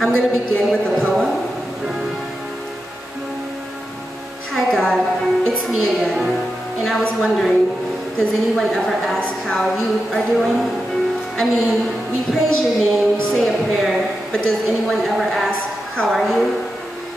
I'm going to begin with a poem. Hi God, it's me again, and I was wondering, does anyone ever ask how you are doing? I mean, we praise your name, say a prayer, but does anyone ever ask, how are you?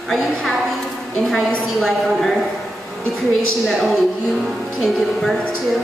Are you happy in how you see life on earth, the creation that only you can give birth to?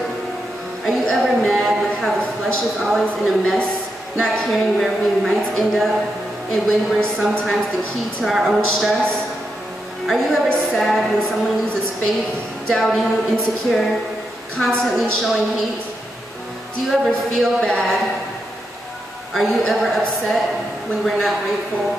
Are you ever mad with how the flesh is always in a mess, not caring where we might end up, and when we're sometimes the key to our own stress? Are you ever sad when someone loses faith, doubting, insecure, constantly showing hate? Do you ever feel bad? Are you ever upset when we're not grateful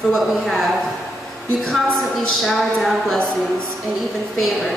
for what we have? You constantly shower down blessings and even favor.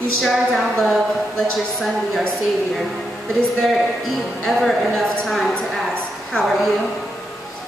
You shower down love, let your son be our savior. But is there ever enough time to ask, how are you?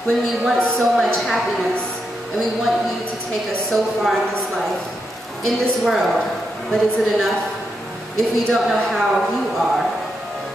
When we want so much happiness, and we want you to take us so far in this life, in this world. But is it enough if we don't know how you are,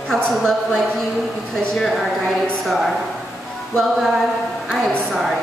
how to love like you because you're our guiding star? Well, God, I am sorry.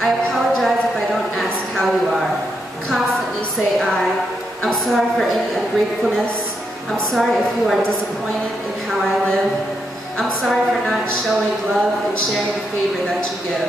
I apologize if I don't ask how you are. Constantly say I. I'm sorry for any ungratefulness. I'm sorry if you are disappointed in how I live. I'm sorry for not showing love and sharing the favor that you give.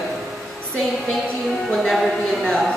Saying thank you will never be enough,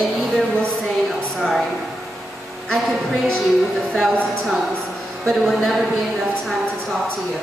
and neither will saying I'm sorry. I can praise you with a thousand tongues, but it will never be enough time to talk to you.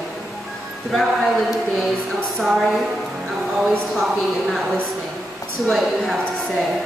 Throughout my living days, I'm sorry I'm always talking and not listening to what you have to say.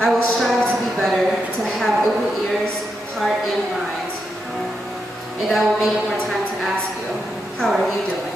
I will strive to be better, to have open ears, heart, and mind. And I will make more time to ask how are you doing?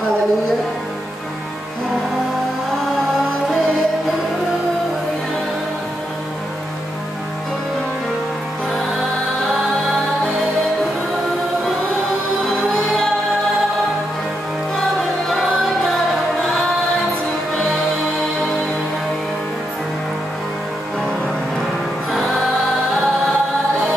Hallelujah.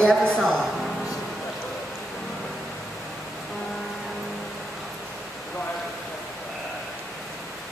They have the song?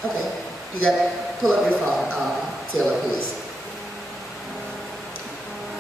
Okay, you got to pull up your phone, um, Taylor, please.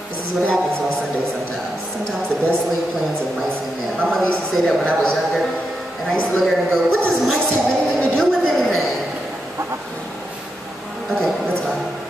This is what happens on Sunday sometimes. Sometimes the best laid plans of mice and men. My mother used to say that when I was younger, and I used to look at her and go, what does mice have anything to do with anything? Okay, that's fine.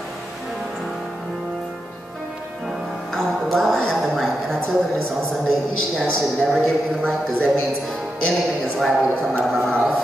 Um, while I have the mic, and I tell them this on Sunday, you guys should never give me the mic, because that means anything is liable to come out of my mouth.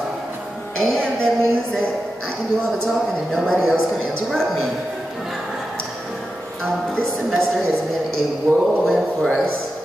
And that means that I can do all the talking and nobody else can interrupt me. Um, this semester has been a whirlwind for us.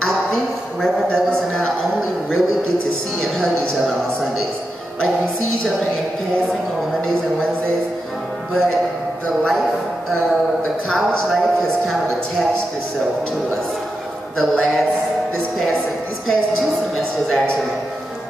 I think Reverend Douglas and I only really get to see and hug each other on Sundays. Like we see each other in passing on Mondays and Wednesdays, but the life, uh, the college life has kind of attached itself to us. The last, this past, these past two semesters actually,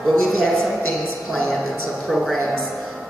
but we've had some things planned and some programs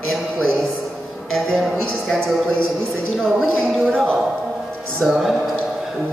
in place. And then we just got to a place where we said, you know what, we can't do it all. So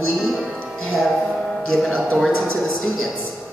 we have given authority to the students.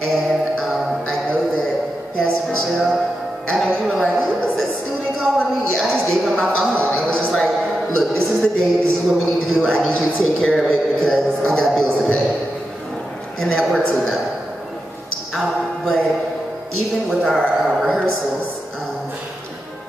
And um, I know that Pastor Michelle, I know you were like, who was this student calling me? Yeah, I just gave him my phone. It was just like, look, this is the date, this is what we need to do. I need you to take care of it because I got bills to pay. And that works with them. Um, but even with our, our rehearsals, um,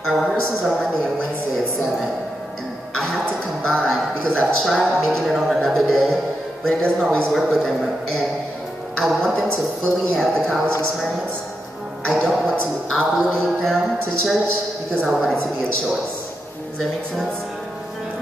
our rehearsals are Monday and Wednesday at 7. And I have to combine, because I've tried making it on another day, but it doesn't always work with them. And I want them to fully have the college experience. I don't want to obligate them to church because I want it to be a choice. Does that make sense?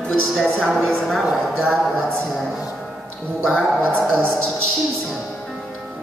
Which that's how it is in our life. God wants him, God wants us to choose him.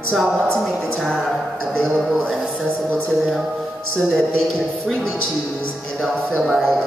So I want to make the time available and accessible to them so that they can freely choose and don't feel like,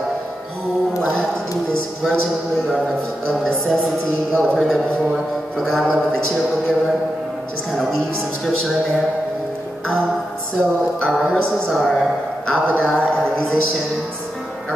oh, I have to do this grudgingly or of necessity. Y'all have heard that before. For God loveth the cheerful giver. Just kind of weave some scripture in there. Um, so our rehearsals are Avodah and the musicians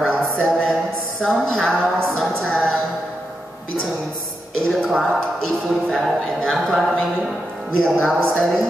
around 7. Somehow, sometime between 8 o'clock, 8.45 and 9 o'clock maybe we have Bible study,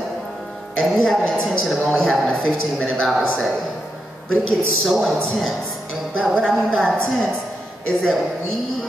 and we have an intention of only having a 15 minute Bible study. But it gets so intense. And by, what I mean by intense is that we,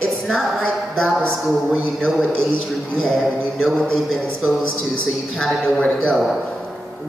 it's not like Bible school where you know what age group you have and you know what they've been exposed to, so you kind of know where to go.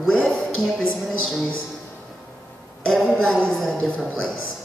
With campus ministries, everybody is in a different place.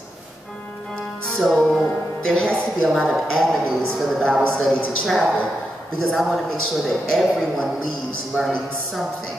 So there has to be a lot of avenues for the Bible study to travel because I want to make sure that everyone leaves learning something.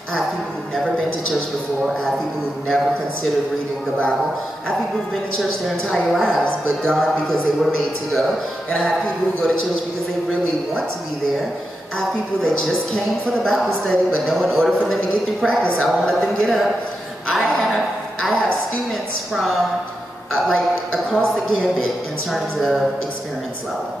I have people who've never been to church before. I have people who've never considered reading the Bible. I have people who've been to church their entire lives, but gone because they were made to go. And I have people who go to church because they really want to be there. I have people that just came for the Bible study, but know in order for them to get through practice, I won't let them get up. I have I have students from uh, like across the gambit in terms of experience level.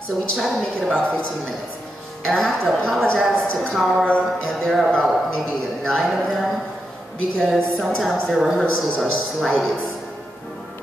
So we try to make it about 15 minutes. And I have to apologize to Chara, and there are about maybe nine of them, because sometimes their rehearsals are slighted.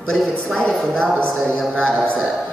But if it's slighted for Bible study, I'm not upset.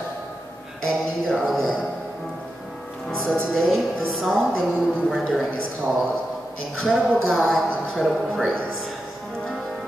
And neither are they. So today, the song that we will be rendering is called Incredible God, Incredible Praise.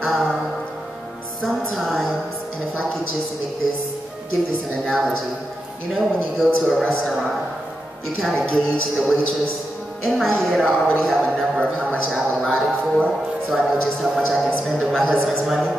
Um, sometimes, and if I could just make this, give this an analogy, you know when you go to a restaurant, you kind of gauge the waitress. In my head, I already have a number of how much I've allotted for, so I know just how much I can spend of my husband's money.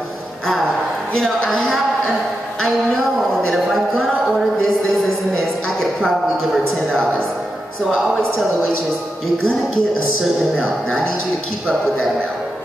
Uh, you know, I have, I know that if I'm gonna order this, this, this, and this, I could probably give her $10. So I always tell the waitress, you're gonna get a certain amount. Now I need you to keep up with that amount.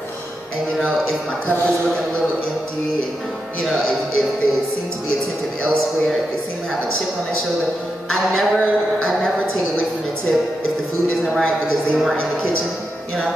And you know, if my cup is looking a little empty, and you know, if, if they seem to be attentive elsewhere, if they seem to have a chip on their shoulder, I never, I never take away from the tip if the food isn't right because they weren't in the kitchen, you know.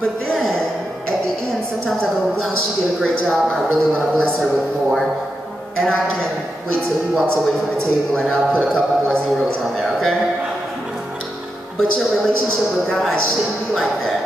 But then at the end, sometimes I go, wow, she did a great job. I really want to bless her with more. and I can wait till he walks away from the table and I'll put a couple more zeros on there, okay? But your relationship with God shouldn't be like that.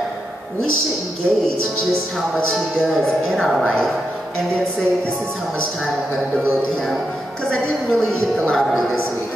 We shouldn't gauge just how much he does in our life and then say, this is how much time I'm going to devote to him. Because I didn't really hit the lottery this week.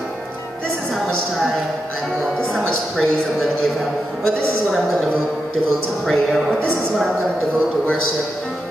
This is how much time I'm going, this is how much praise I'm going to give him. Or this is what I'm going to devote, devote to prayer. Or this is what I'm going to devote to worship.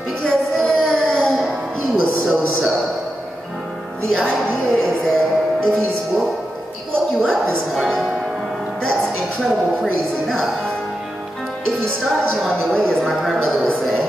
Because eh, he was so-so. The idea is that if he's woke, he woke you up this morning, that's incredible praise enough. If he started you on your way, as my grandmother would say,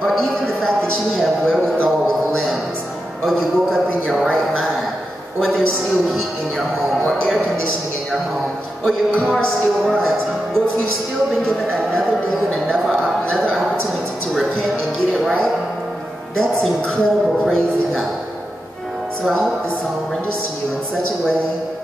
or even the fact that you have wherewithal with limbs, or you woke up in your right mind, or there's still heat in your home, or air conditioning in your home, or your car still runs, or if you've still been given another day and another, another opportunity to repent and get it right, that's incredible praise God. So I hope this song renders to you in such a way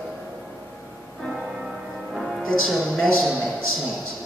that your measurement changes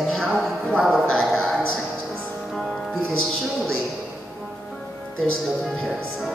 and how you qualify God changes. Because truly, there's no comparison.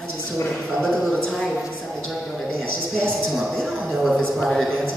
I just told him if I look a little tired, I just have to drink on the dance. Just pass it to him. They don't know if it's part of the dance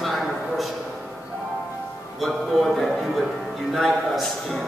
time of worship, but Lord, that you would unite us in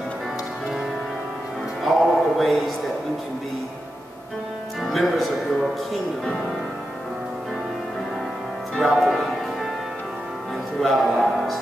all of the ways that we can be members of your kingdom throughout the week and throughout our lives.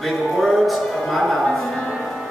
May the words of my mouth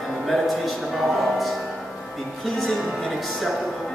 and the meditation of our hearts be pleasing and acceptable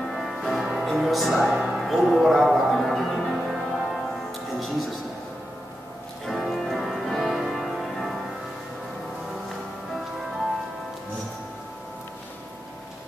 in your sight, O Lord, our rock and our Redeemer. In Jesus'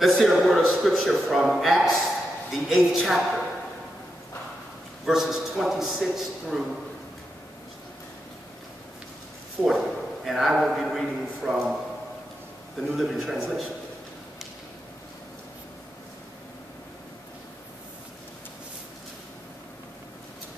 Let's hear a word of scripture from Acts, the eighth chapter, verses 26 through 40. And I will be reading from the New Living Translation.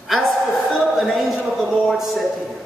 As for Philip, an angel of the Lord said to him,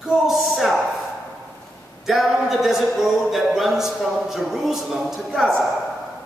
Go south down the desert road that runs from Jerusalem to Gaza.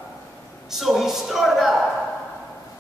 So he started out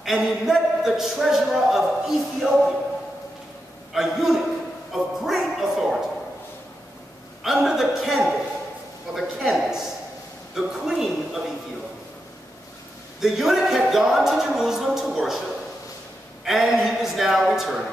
and he met the treasurer of Ethiopia, a eunuch of great authority, under the Candace, or the Candace, the queen of Ethiopia. The eunuch had gone to Jerusalem to worship, and he was now returning.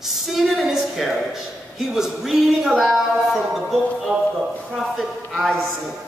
Seated in his carriage, he was reading aloud from the book of the prophet Isaiah.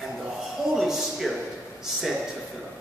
And the Holy Spirit said to Philip,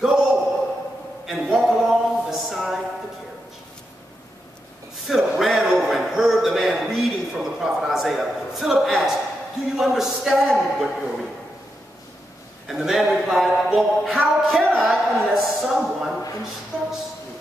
Go and walk along beside the carriage. Philip ran over and heard the man reading from the prophet Isaiah. Philip asked, Do you understand what you're reading? And the man replied, Well, how can I unless someone instructs me?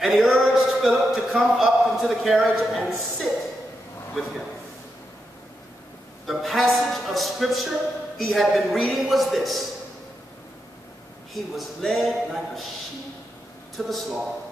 And he urged Philip to come up into the carriage and sit with him. The passage of scripture he had been reading was this. He was led like a sheep to the slaughter.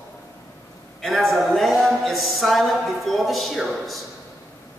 And as a lamb is silent before the shearers,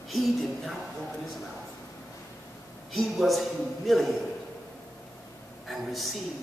he did not open his mouth. He was humiliated and received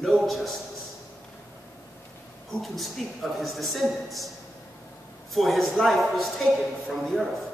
no justice. Who can speak of his descendants? For his life was taken from the earth.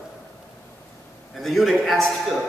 And the eunuch asked Philip,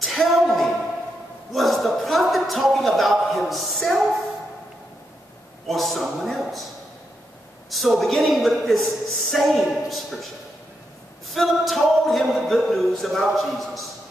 Tell me, was the prophet talking about himself or someone else? So, beginning with this same scripture, Philip told him the good news about Jesus.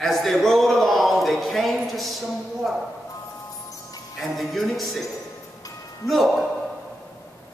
As they rode along, they came to some water. And the eunuch said, Look,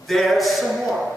there's some water.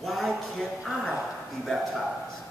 Why can't I be baptized?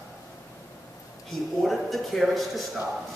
He ordered the carriage to stop,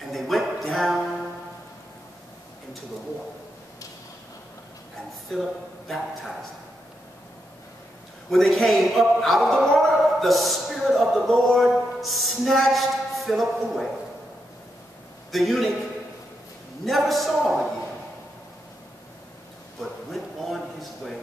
and they went down into the water. And Philip baptized them. When they came up out of the water, the Spirit of the Lord snatched Philip away. The eunuch never saw him again, but went on his way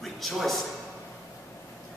rejoicing.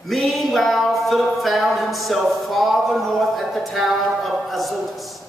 Meanwhile, Philip found himself farther north at the town of Azotus.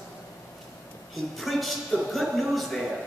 He preached the good news there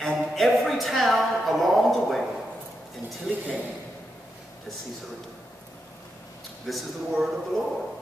and every town along the way until he came to Caesarea. This is the word of the Lord.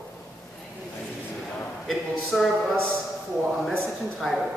It will serve us for a message entitled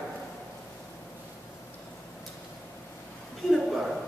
Peanut Butter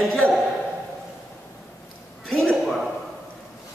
and Jelly. Peanut butter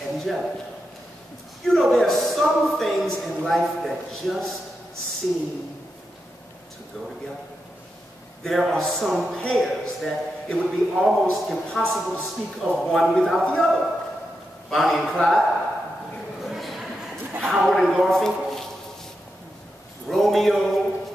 and jelly. You know, there are some things in life that just seem to go together. There are some pairs that it would be almost impossible to speak of one without the other. Bonnie and Clyde, Howard and Garfunkel, Romeo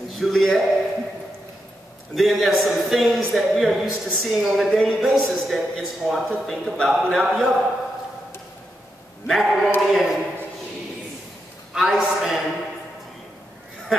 and Juliet. And then there's some things that we are used to seeing on a daily basis that it's hard to think about without the other. Macaroni and cheese. ice and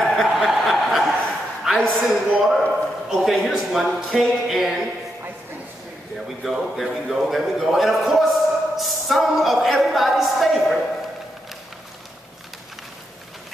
ice and water. Okay, here's one. Cake and ice cream. there we go, there we go, there we go. And of course, some of everybody's favorite.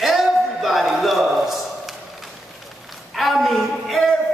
Everybody loves. I mean,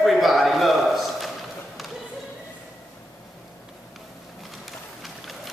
everybody loves.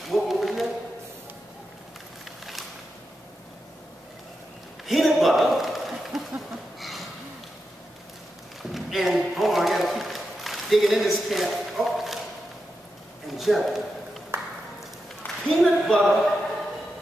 What, what was that? Peanut butter. And, oh, I gotta keep digging in this can. Oh, and jelly. Peanut butter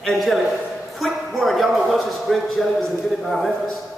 and jelly. Quick word, y'all know Welch's grape jelly was invented by Methodist?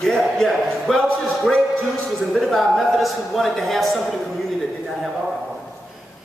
Yeah, yeah. Welch's grape juice was invented by a Methodist who wanted to have something in the community that did not have alcohol.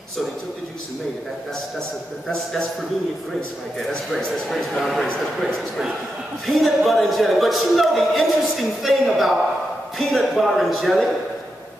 So they took the juice and made it. That, that's, that's, a, that's, that's prevenient grace right there. That's grace. That's grace beyond grace. That's grace. That's grace. Peanut butter and jelly. But you know the interesting thing about peanut butter and jelly?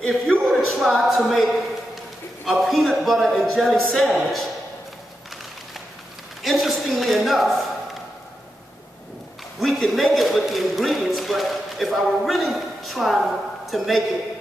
If you were to try to make a peanut butter and jelly sandwich, interestingly enough, we can make it with the ingredients, but if I were really trying to make it,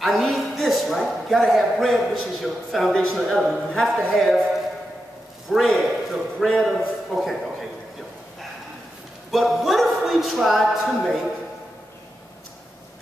I need this, right? You gotta have bread, which is your foundational element. You have to have bread, the bread of, okay, okay, yeah. But what if we tried to make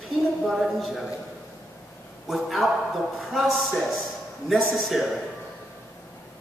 peanut butter and jelly without the process necessary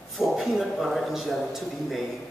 for peanut butter and jelly to be made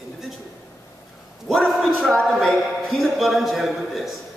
individually? What if we tried to make peanut butter and jelly with this?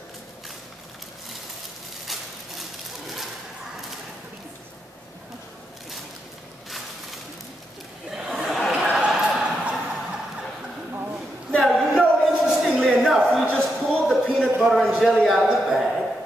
Now, you know, interestingly enough, we just pulled the peanut butter and jelly out of the bag,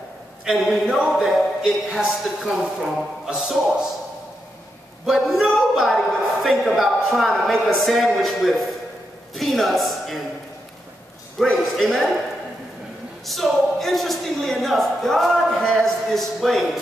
and we know that it has to come from a source. But nobody would think about trying to make a sandwich with peanuts and grapes. Amen? So, interestingly enough, God has this way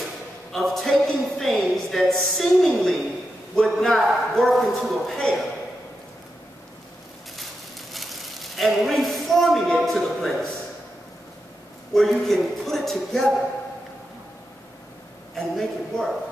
of taking things that seemingly would not work into a pair and reforming it to the place where you can put it together and make it work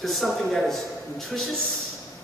to something that is nutritious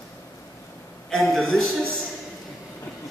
and delicious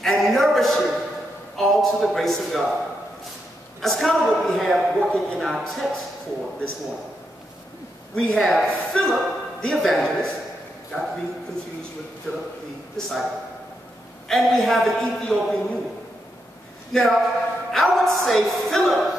and nourishing all to the grace of God. That's kind of what we have working in our text for this morning. We have Philip, the evangelist, not to be confused with Philip, the disciple, and we have an Ethiopian eunuch. Now, I would say Philip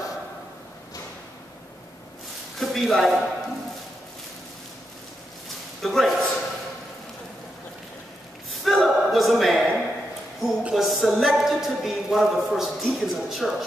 could be like the grapes. Philip was a man who was selected to be one of the first deacons of the church.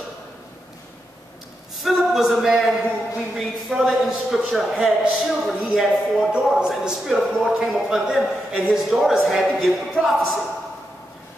Philip was a man who, we read further in Scripture, had children. He had four daughters, and the Spirit of the Lord came upon them, and his daughters had to give the prophecy.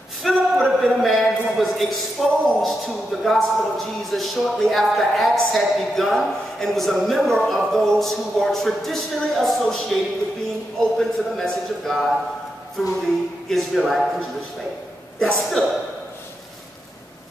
Philip would have been a man who was exposed to the gospel of Jesus shortly after Acts had begun and was a member of those who were traditionally associated with open to the message of God through the Israelite and Jewish faith. That's Philip.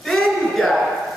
Then you got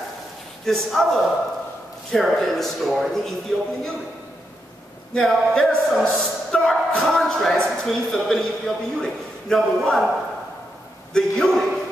this other character in the story, the Ethiopian eunuch. Now, there's some stark contrast between Philip and the Ethiopian eunuch. Number one, the eunuch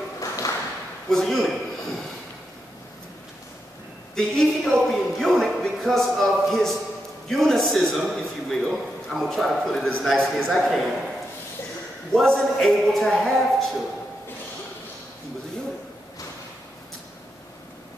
was a eunuch. The Ethiopian eunuch, because of his eunuchsism, if you will, I'm going to try to put it as nicely as I can, wasn't able to have children. He was a eunuch.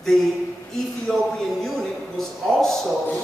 The Ethiopian eunuch was also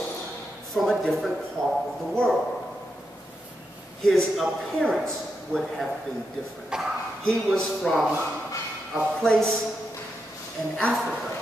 from a different part of the world. His appearance would have been different. He was from a place in Africa.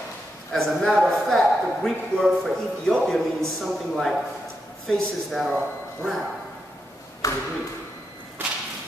As a matter of fact, the Greek word for Ethiopia means something like faces that are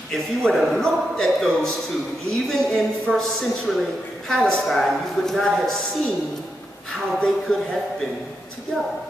If you would have looked at those two, even in first century Palestine, you would not have seen how they could have been together.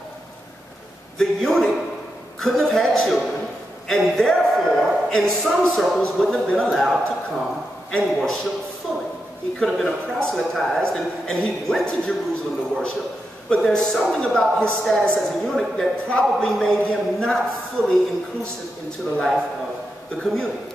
The eunuch couldn't have had children, and therefore, in some circles, wouldn't have been allowed to come and worship fully. He could have been a proselytized, and, and he went to Jerusalem to worship, but there's something about his status as a eunuch that probably made him not fully inclusive into the life of the community.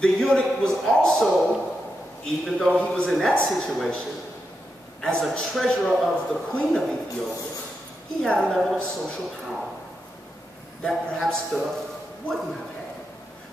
The eunuch was also, even though he was in that situation, as a treasurer of the queen of Ethiopia, he had a level of social power that perhaps Philip wouldn't have had.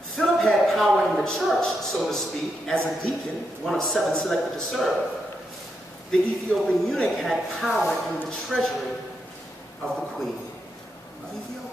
Philip had power in the church, so to speak, as a deacon, one of seven selected to serve. The Ethiopian eunuch had power in the treasury of the queen of Ethiopia.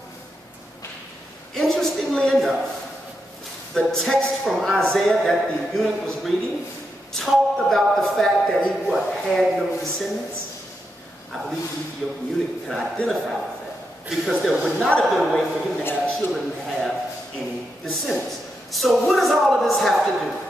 Interestingly enough, the text from Isaiah that the eunuch was reading talked about the fact that he what had no descendants. I believe the Ethiopian eunuch can identify with that because there would not have been a way for him to have children to have any descendants. So what does all of this have to do?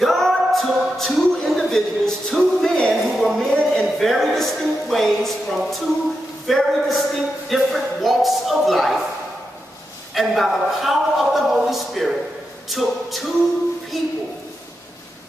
God took two individuals, two men who were men in very distinct ways from two very distinct different walks of life, and by the power of the Holy Spirit, took two people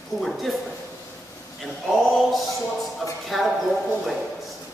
who were different in all sorts of categorical ways,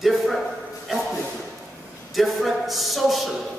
different ethnically, different socially,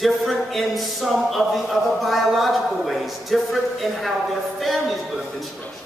different in some of the other biological ways, different in how their families would have been structured.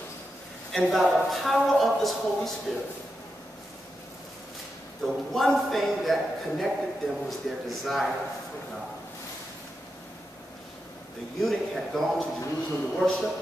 And by the power of this Holy Spirit, the one thing that connected them was their desire for God. The eunuch had gone to Jerusalem to worship.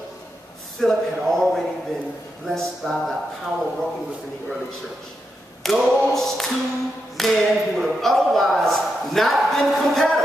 Philip had already been blessed by that power working within the early church. Those two men who would have otherwise not been compatible,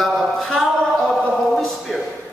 by the power of the Holy Spirit,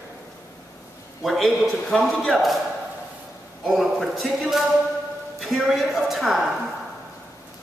were able to come together on a particular period of time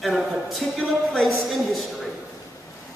and a particular place in history,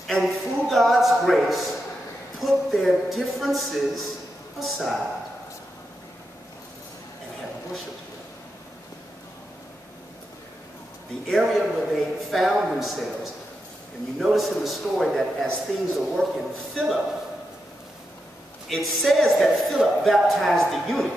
and through God's grace, put their differences aside and have worshiped together. The area where they found themselves, and you notice in the story that as things are working, Philip, it says that Philip baptized the eunuch.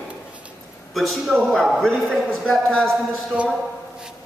But you know who I really think was baptized in this story?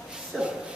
Philip.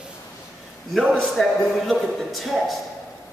Notice that when we look at the text,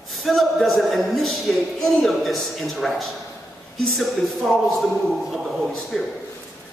Philip doesn't initiate any of this interaction. He simply follows the move of the Holy Spirit.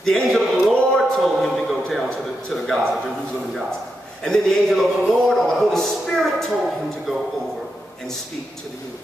The angel of the Lord told him to go down to the, to the Gaza, Jerusalem and Gaza. And then the angel of the Lord or the Holy Spirit told him to go over and speak to the eunuch.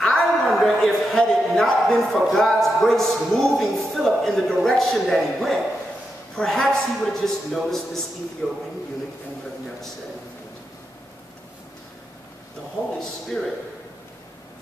I wonder if had it not been for God's grace moving Philip in the direction that he went, perhaps he would have just noticed this Ethiopian eunuch and would have never said anything the Holy Spirit,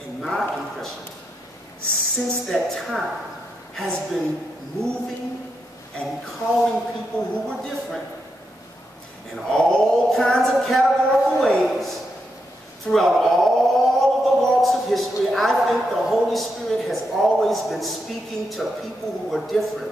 in my impression, since that time, has been moving and calling people who were different in all kinds of categorical ways throughout all of the walks of history. I think the Holy Spirit has always been speaking to people who are different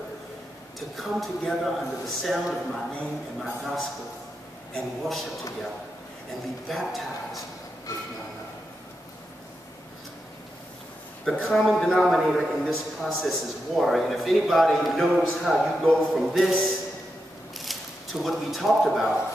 to come together under the sound of my name and my gospel and worship together and be baptized with one another. The common denominator in this process is water, and if anybody knows how you go from this to what we talked about,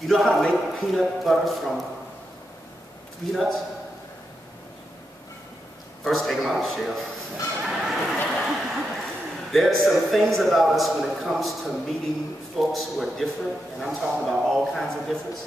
you know how to make peanut butter from peanuts? First, take them out of the shell. There's some things about us when it comes to meeting folks who are different, and I'm talking about all kinds of difference.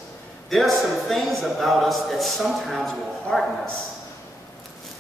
There are some things about us that sometimes will harden us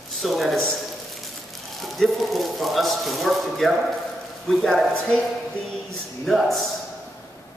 so that it's difficult for us to work together. We've got to take these nuts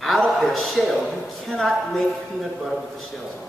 out of their shell. You cannot make peanut butter with the shells on.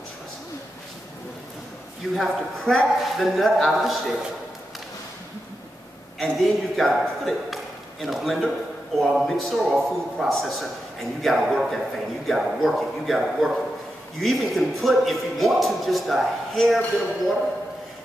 You have to crack the nut out of the shell, and then you've got to put it in a blender or a mixer or a food processor, and you've got to work that thing. You've got to work it. You've got to work it. You even can put, if you want to, just a hair bit of water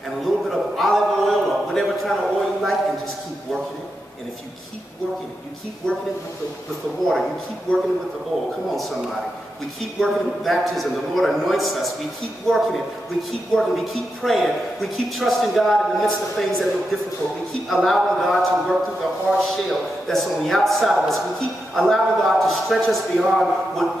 and a little bit of olive oil or whatever kind of oil you like and just keep working it. And if you keep working it, you keep working it with the, with the water, you keep working it with the oil. Come on, somebody. We keep working baptism. The Lord anoints us. We keep working it. We keep working. We keep praying. We keep trusting God in the midst of things that look difficult. We keep allowing God to work through the hard shell that's on the outside of us. We keep allowing God to stretch us beyond what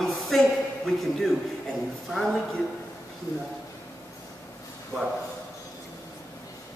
we think we can do. And you finally get peanut butter.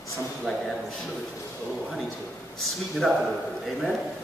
Something like to add a little sugar to it, oh, a little honey to it. Sweeten it up a little bit. Amen?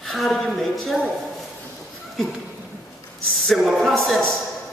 How do you make jelly? Similar process.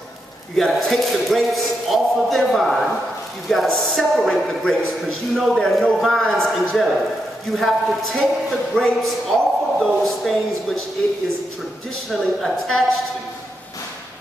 You got to take the grapes off of their vine. You've got to separate the grapes because you know there are no vines in jelly. You have to take the grapes off of those things which it is traditionally attached to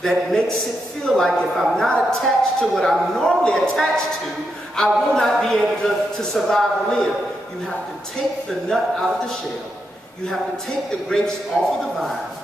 that makes it feel like if I'm not attached to what I'm normally attached to, I will not be able to, to survive or live. You have to take the nut out of the shell. You have to take the grapes off of the vine,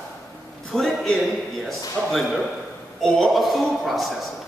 put it in, yes, a blender or a food processor,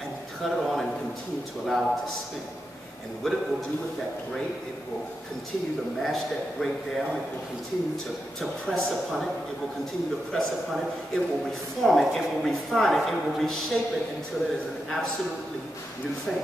and cut it on and continue to allow it to spin. And what it will do with that grape, it will continue to mash that grape down. It will continue to, to press upon it. It will continue to press upon it. It will reform it. It will refine it. It will reshape it until it is an absolutely new thing.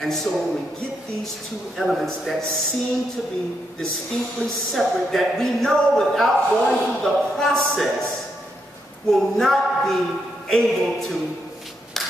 And so when we get these two elements that seem to be distinctly separate, that we know without going through the process will not be able to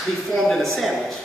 be formed in a sandwich,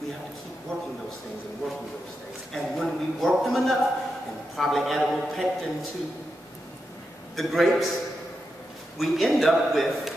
we have to keep working those things and working those things. And when we work them enough, and probably add a little pectin to the grapes, we end up with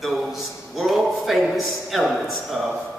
those world famous elements of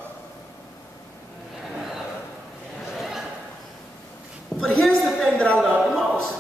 But here's the thing that I love the most.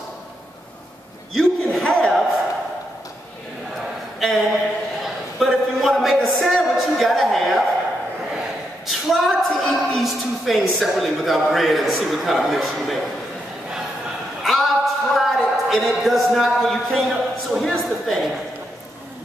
You can have, and but if you want to make a sandwich, you gotta have. Try to eat these two things separately without bread and see what kind of mix you make. I've tried it and it does not, you can't. So here's the thing.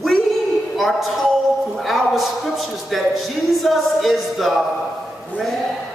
We are told through our scriptures that Jesus is the bread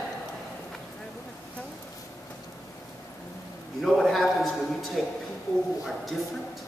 You know what happens when you take people who are different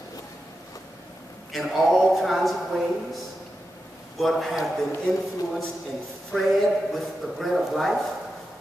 in all kinds of ways, but have been influenced and fed with the bread of life?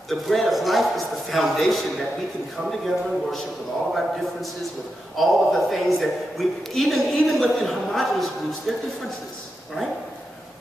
The bread of life is the foundation that we can come together and worship with all of our differences, with all of the things that we, even, even within homogenous groups, there are differences, right?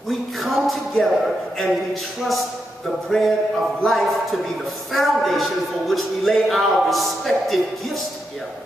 We come together and we trust the bread of life to be the foundation for which we lay our respective gifts together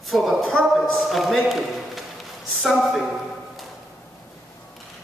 for the purpose of making something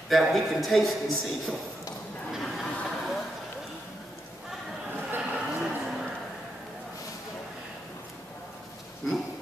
that we can taste and see. Hmm?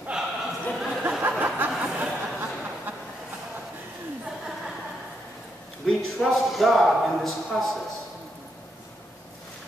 we trust God in this process.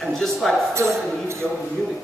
And just like Philip and the Ethiopian eunuch,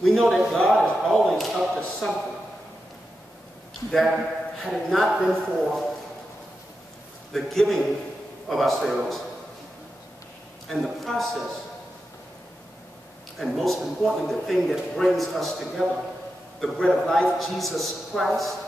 we know that God is always up to something that had it not been for the giving of ourselves and the process, and most importantly, the thing that brings us together, the bread of life, Jesus Christ,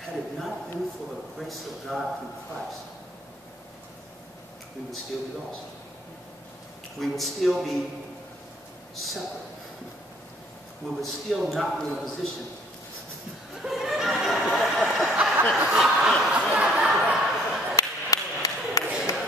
had it not been for the grace of God through Christ, we would still be lost we would still be separate. We would still not be in a position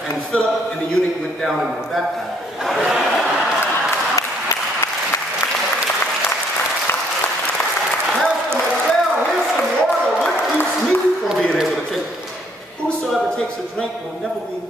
and Philip and the eunuch went down and were baptized. Whosoever takes a drink will never be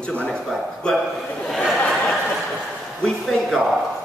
until my next bite. But we thank God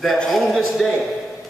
that on this day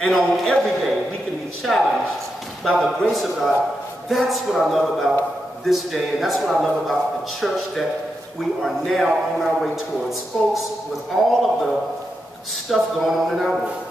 and on every day we can be challenged by the grace of God. That's what I love about this day, and that's what I love about the church that we are now on our way towards. Folks, with all of the stuff going on in our world,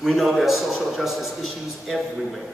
we know there's social justice issues everywhere.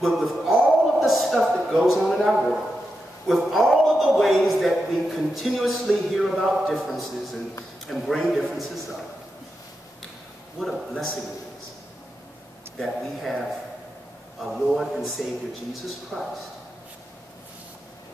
But with all of the stuff that goes on in our world, with all of the ways that we continuously hear about differences and, and bring differences up, what a blessing it is that we have a Lord and Savior, Jesus Christ,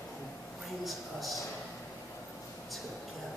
who brings us together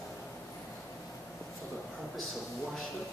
for the purpose of worship,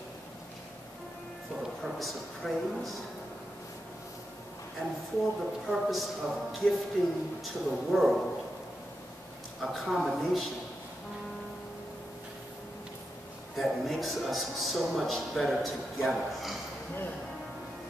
for the purpose of praise, and for the purpose of gifting to the world a combination that makes us so much better together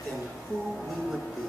than who we would be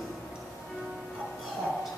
apart.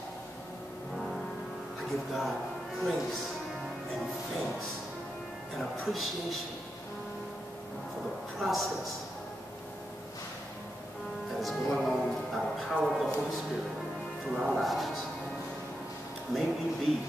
I give God grace and thanks and appreciation for the process that is going on by the power of the Holy Spirit through our lives. May we be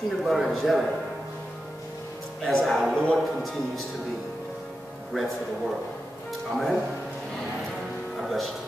peanut butter and jelly as our Lord continues to be bread for the world. Amen. You. Bless you.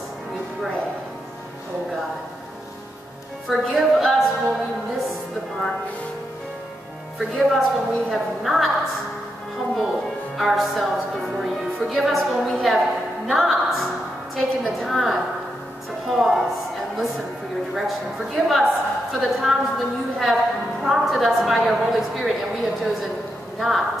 You have prompted us by your Holy Spirit and we have chosen not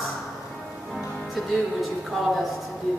to do what you've called us to do.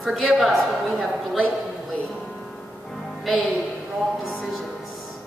Forgive us when we have blatantly made wrong decisions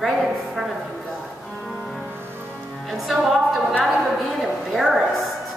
right in front of you, God. And so often, without even being embarrassed,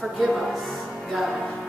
forgive us, God.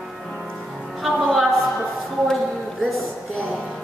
Humble us before you this day.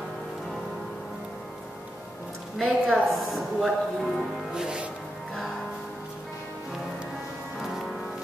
Make us what you will, God.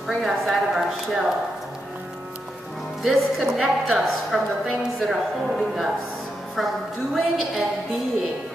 Bring us out of our shell. Disconnect us from the things that are holding us from doing and being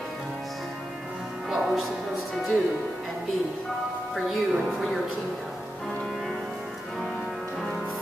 what we're supposed to do and be for you and for your kingdom.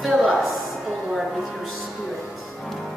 Fill us, O oh Lord, with your spirit.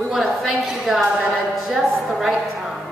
We want to thank you, God, that at just the right time,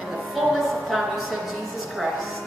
in the fullness of time, you sent Jesus Christ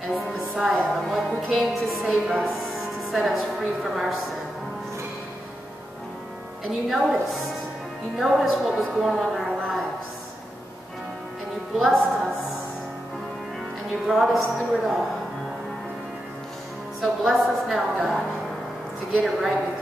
as the Messiah, the one who came to save us, to set us free from our sin. And you noticed, you noticed what was going on in our lives. And you blessed us, and you brought us through it all. So bless us now, God, to get it right with you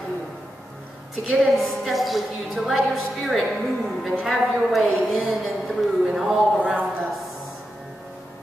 to get in step with you, to let your spirit move and have your way in and through and all around us.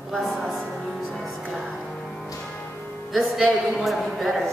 Bless us and use us, God. This day we want to be better.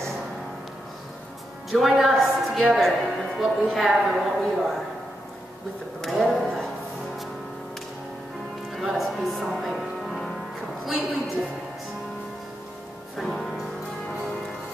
Join us together with what we have and what we are, with the bread of life. And let us be something completely different.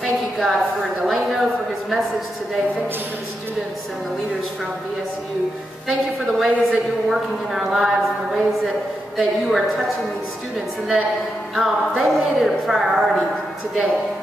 Thank you, God, for Delano, for his message today. Thank you for the students and the leaders from VSU. Thank you for the ways that you're working in our lives and the ways that, that you are touching these students and that um, they made it a priority today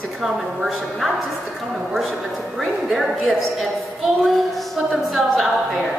to come and worship, not just to come and worship, but to bring their gifts and fully put themselves out there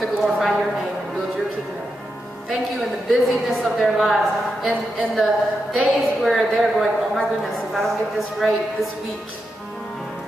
to glorify your name and build your kingdom. Thank you in the busyness of their lives and in the days where they're going, oh my goodness, if I don't get this right this week,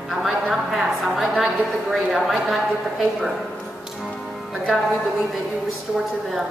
I might not pass. I might not get the grade. I might not get the paper. But God, we believe that you restore to them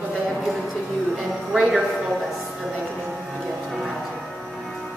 what they have given to you in greater fullness than they can even begin to imagine.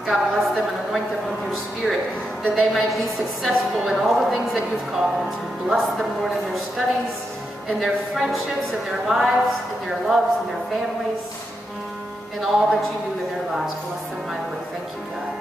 God bless them and anoint them with your spirit that they might be successful in all the things that you've called them to. Bless them, Lord, in their studies, in their friendships, in their lives, in their loves, in their families, in all that you do in their lives. Bless them mightily. Thank you, God.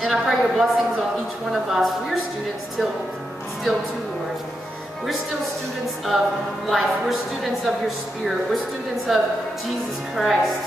And I pray your blessings on each one of us. We're students still, still too, Lord. We're still students of life. We're students of your spirit. We're students of Jesus Christ.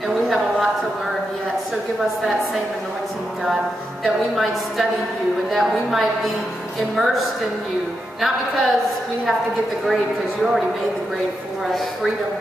And we have a lot to learn yet. So give us that same anointing, God, that we might study you and that we might be immersed in you. Not because we have to get the grade, because you already made the grade for us. Freedom.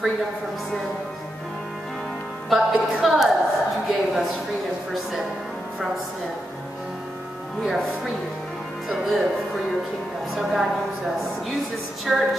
Freedom from sin. But because you gave us freedom for sin, from sin, we are free to live for your kingdom. So God, use us. Use this church.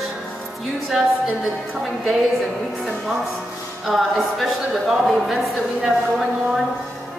Use us in the coming days and weeks and months uh, especially with all the events that we have going on.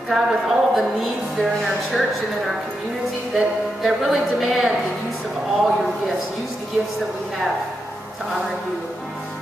God, with all the needs there in our church and in our community that, that really demand the use of all your gifts. Use the gifts that we have to honor you.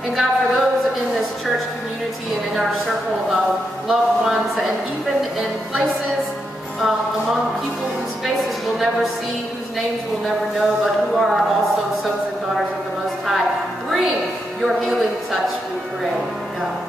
And God, for those in this church community and in our circle of loved ones and even in places um, among people whose faces we'll never see, whose names we'll never know, but who are also sons and daughters of the Most High, bring your healing touch, we pray, God.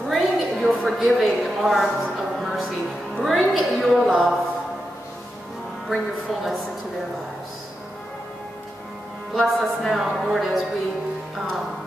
Bring your forgiving arms of mercy. Bring your love. Bring your fullness into their lives. Bless us now, Lord, as we um,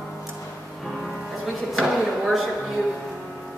as we continue to worship you,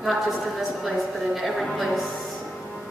not just in this place, but in every place,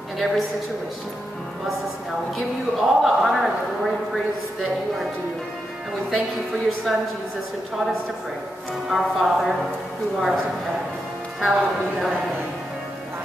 in every situation. Bless us now. We give you all the honor and the glory and praise that you are due. And we thank you for your Son, Jesus, who taught us to pray. Our Father, who art in heaven hallowed be thy name.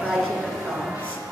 Thy kingdom come,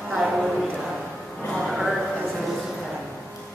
thy will be done, on earth as it is in heaven.